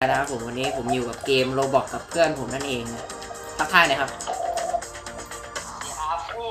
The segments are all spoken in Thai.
นะครับผมวันนี้ผมอยู่กับเกมโรบอกกับเพื่อนผมนั่นเองนะทักทายหนะครับสวัสดีครับผู้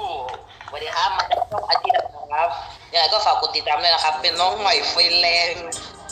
สวัสดีครับมาจากช่องอาชีพนะครับยังไงก็ฝากกดติดตามด้วยนะครับ เป็นน้องใหม่ไฟแรง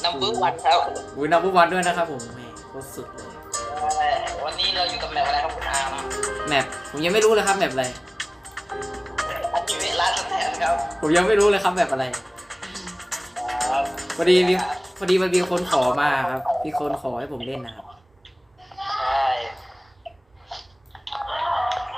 นัมเบอร์วันครับวินับวันด้วยนะครับผมแหมโคตรสุดเลยเอ่อวันนี้เราอยู่กับแมปอะไรครับคุณอาร์มแมปผมยังไม่รู้เลยครับแมปอะไรอันนี้เวลาสแตนครับผมยังไม่รู้เลยครับแมปอะไรครับพอดีมี พอดีมันมีคนขอมาครับ มีคนขอให้ผมเล่นนะครับ ใช่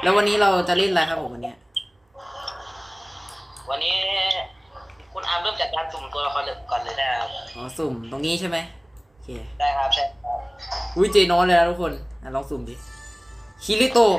แล้ววันนี้เราจะเล่นอะไรครับผมวันเนี้ยวันนี้ คุณอาร์มเริ่มจากการสุ่มตัวละครก่อนเลยนะครับอ๋อสุ่มตรงนี้ใช่ไหมโอเค ได้ครับใช่ครับอุ้ยเจนอนเลยนะทุกคนอะลองสุ่มดิ คิริโตะ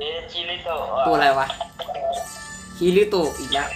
นี่ชิลิโตตัวอะไรวะ คิริโตะอีกแล้ว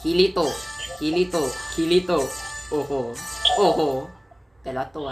คิริโตะ คิริโตะคิริโตะโอ้โห โอ้โห แต่ละตัว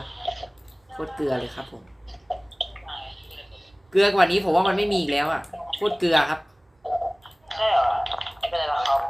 โคตรเกลือเลยครับผม เกลือกว่านี้ผมว่ามันไม่มีอีกแล้วอะ โคตรเกลือครับ ใช่เหรอไม่เป็นไรหรอกครับ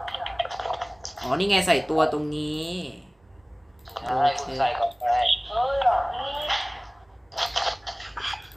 อ๋อ นี่ไงใส่ตัวตรงนี้ใช่คุณใส่ก่อนไป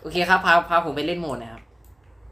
โอเคครับ พา พาผมไปเล่นโหมดหนะครับ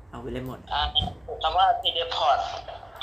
เอาไปเล่นโหมดอ่าคำว่าทีเดพอร์ต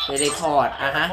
ไปเรคคอร์ดอะฮะ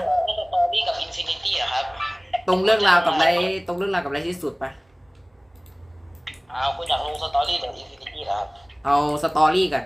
ตรงเรื่องราวกับอะไรตรงเรื่องราวกับอะไรที่สุดปะอ่าคุณอยากลงสตอรี่หรืออินฟินิตี้เหรอครับเอาสตอรี่กัน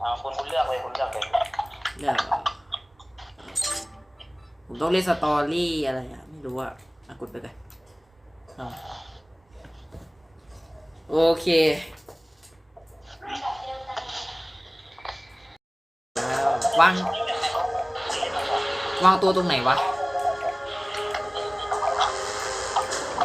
อ่าคุณคุณเลือกเลยคุณเลือกเลยเรื่องผมต้องเล่นสตอรี่อะไรอะไม่รู้อะอะกดไปกันเอาโอเคแล้ววางวางตัวตรงไหนวะ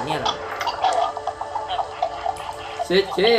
เนี้ยเหรอเช็ดเช่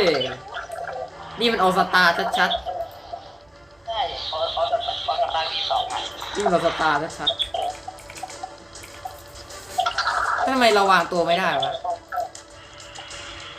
นี่มันออสตาชัดๆใช่เขาเขาจะเขาจะตายที่สองอะนี่เราสตาร์ชัดๆทำไมเราวางตัวไม่ได้วะ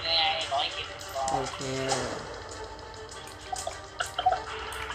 ยังไงน้อยคิดก่อนโอเค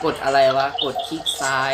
กดอะไรวะ กดคลิกซ้าย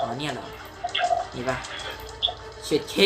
อ๋อเนี่ยเหรอนี่ปะเช็ดเค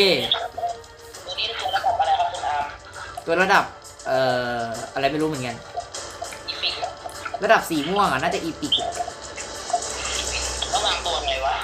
ตัวระดับ เอ่อ อะไรไม่รู้เหมือนกันอีพิกอะระดับสีม่วงอะ น่าจะอีพิกต้องวางตัวไงวะ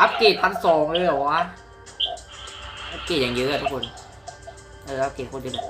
อัปเกรดพันสองเลยเหรอวะ อัปเกรดอย่างเยอะอะทุกคน เออ อัปเกรดโคตรเยอะเลย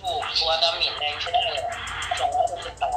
ถูกตัวดาเมจแรงใช่ได้เลยสองร้อยหกสิบแปด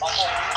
บางคน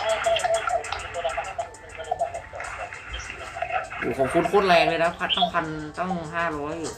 โอ้โหของคุณโคตรแรงเลยนะพัดต้องพันต้องห้าร้อยอยู่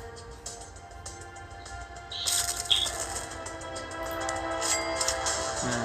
อ่า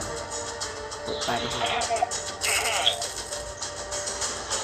กดไปทุกคน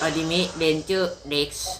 อดิมิเดนเจอร์เด็กซ์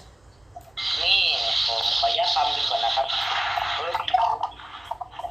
นี่ผมขออนุญาตทำดูก่อนนะครับเฮ้ย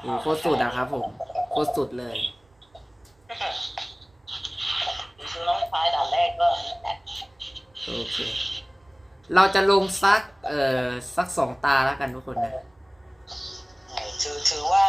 โอ้โหโคตรสุดอะครับผม โคตรสุดเลยดูซื้อน้องชายด่านแรกก็แหละโอเค เราจะลงสักเอ่อสักสองตาแล้วกันทุกคนนะถือถือว่า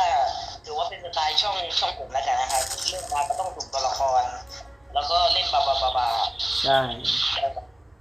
ถือว่าเป็นสไตล์ช่องช่องผมแล้วกันนะครับเรื่องมาก็ต้องถูกตัวละคร แล้วก็เล่นบาบาบาบาใช่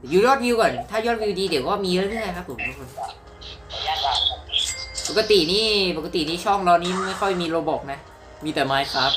อยู่ยอดวิวก่อน ถ้ายอดวิวดีเดี๋ยวก็มีเรื่อยๆครับผมทุกคนขออนุญาตวางปกตินี่ปกตินี่ช่องเรานี้ไม่ค่อยมีโรบอกนะ มีแต่ไมค์ครับ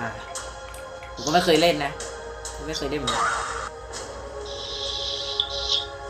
อ่าผมก็ไม่เคยเล่นนะไม่เคยเล่นเหมือนกัน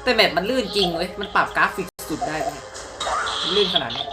แต่แบบมันลื่นจริงเว้ย มันปรับกราฟิกสุดได้เนี่ยลื่นขนาดนี้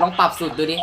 ลองปรับสุดดูดิ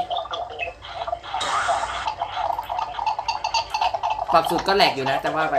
ปรับสุดก็แหลกอยู่นะจะว่าไป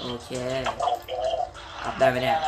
โอเคปรับได้ไหมเนี่ย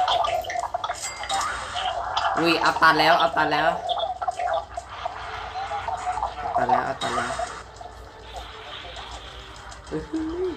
อุ้ยอัพตันแล้ว อัพตันแล้ว ตันแล้วอัพตันแล้วอื้อหือ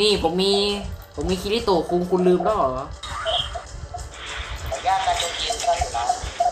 นี่ผมมี ผมมีคิริโตคุงคุณลืมแล้วเหรอ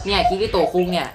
เนี่ยคิริโตคุงเนี่ย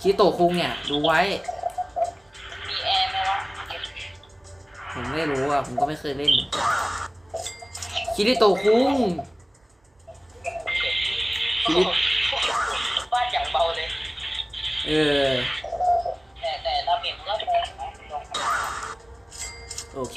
คิริโตคุงเนี่ย ดูไว้มีแอร์ไหมวะผมไม่รู้อะ ผมก็ไม่เคยเล่นคิริโตคุง คิริบ้านอย่างเบาเลย เออ แต่แต่ดาเมจมันก็แรงนะโอเค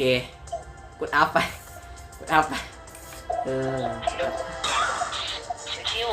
กดอัพไป กดอัพไป เออ คิว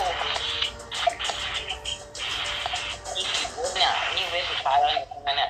นี่เวิร์ดเนี่ย นี่เวฟสุดท้ายแล้วเนี่ยทำไมเนี่ย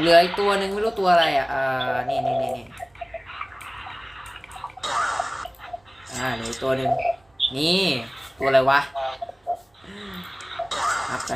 เหลืออีกตัวหนึ่งไม่รู้ตัวอะไรอะอ่านี่นี่นี่นี่อ่าเหลืออีกตัวหนึ่งนี่ ตัวอะไรวะรับไป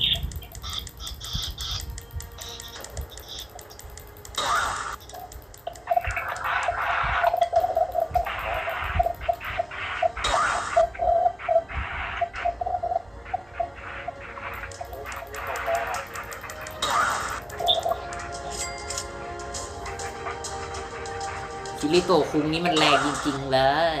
ริโตคุ้งนี่มันแรงจริง ๆ เลย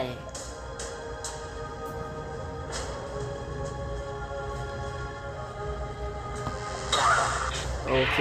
โอเค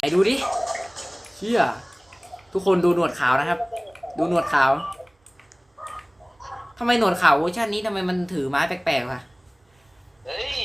ไอ้ดูดิเชี่ยทุกคนดูหนวดขาวนะครับ ดูหนวดขาวทำไมหนวดขาวเวอร์ชันนี้ทำไมมันถือไม้แปลกๆวะ เฮ้ย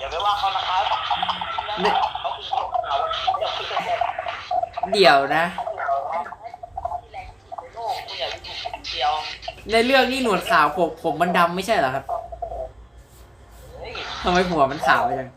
อย่าไปว่าเขานะครับ เนี่ยเขาคือเขาเขาเดี๋ยวนะ ในเรื่องนี้หนวดขาวผมผมมันดำไม่ใช่เหรอครับทำไมหัวมันขาวไปจัง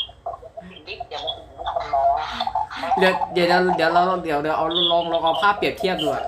เดี๋ยวเดี๋ยวเดี๋ยวเราเดี๋ยวเดี๋ยวเอาลองลองเอาภาพเปรียบเทียบดูอะ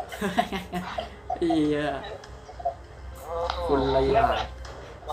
เอียคุณระยะโอ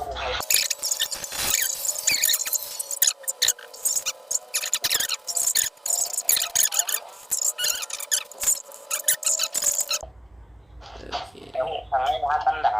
เค เดี๋ยวทางให้ร้านตันดา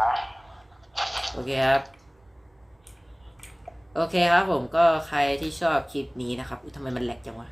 โอเคครับ โอเคครับผมก็ใครที่ชอบคลิปนี้นะครับอุ๊ยทำไมมันแหลกจังวะ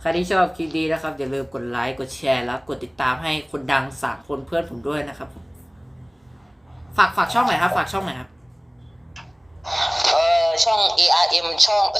ใครที่ชอบคลิปนี้นะครับอย่าลืมกดไลค์กดแชร์แล้วกดติดตามให้คนดังสามคนเพื่อนผมด้วยนะครับผมฝากฝากช่องหน่อยครับ ฝากช่องหน่อยครับ เอ่อช่อง ARM ช่อง ไ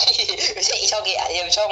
ม่ใช่ช่อง ARM ช่อง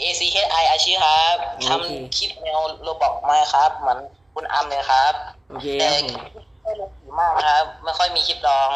ACHI อาชีพครับโอเค ทำคลิปแนวโรบอกมาครับ เหมือนคุณอัมเลยครับโอเคแต่ครับผม ไม่ลงสีมากครับ ไม่ค่อยมีคลิปลอง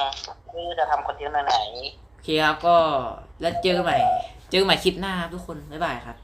ไม่รู้จะทำคอนเทนต์ไหน โอเคครับก็แล้วเจอกันใหม่ เจอกันใหม่คลิปหน้าครับทุกคน บ๊ายบายครับ